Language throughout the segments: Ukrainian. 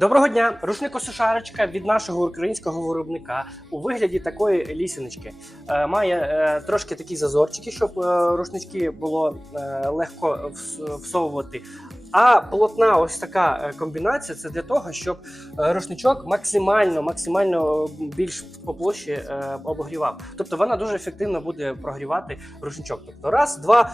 Доброго дня! Рушникосушарочка від нашого українського виробника у вигляді такої лісіночки. Е, має е, трошки такі зазорчики, щоб е, рушнички було е, легко вс- всовувати. А плотна ось така е, комбінація це для того, щоб е, рушничок максимально, максимально більш по площі е, обогрівав. Тобто вона дуже ефективно буде прогрівати рушничок. Тобто раз, два,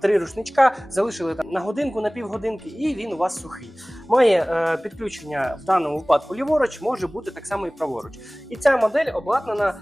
три рушничка залишили там на годинку, на півгодинки, і він у вас сухий. Має підключення в даному випадку ліворуч, може бути так само і праворуч. І ця модель обладнана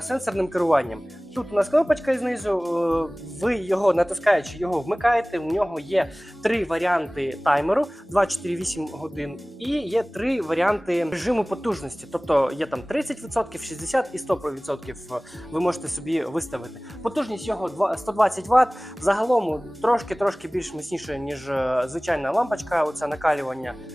сенсорним керуванням. Тут у нас кнопочка знизу, ви його натискаючи, його вмикаєте. У нього є три варіанти таймеру 2, 4, 8 годин, і є три варіанти режиму потужності. Тобто є там 30%, 60% і 100% ви можете собі виставити. Потужність його 120 Вт. Загалом трошки-трошки більш міцніше, ніж е, звичайна лампочка, оце накалювання.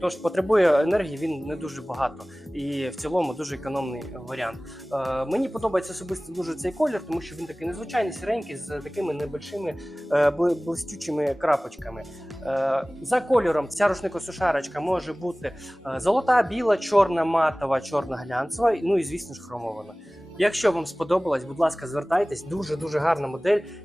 Тож потребує енергії він не дуже багато і в цілому дуже економний варіант. Е, мені подобається особисто дуже цей колір, тому що він такий незвичайний, сіренький, з такими небольшими е, бли- блистючими крапочками. Е, за кольором ця рушникосушарочка може бути е, золота, біла, чорна, матова, чорна глянцева, ну і звісно ж хромована. Якщо вам сподобалось, будь ласка, звертайтесь. Дуже дуже гарна модель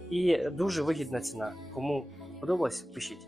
і дуже вигідна ціна. Кому сподобалось, пишіть.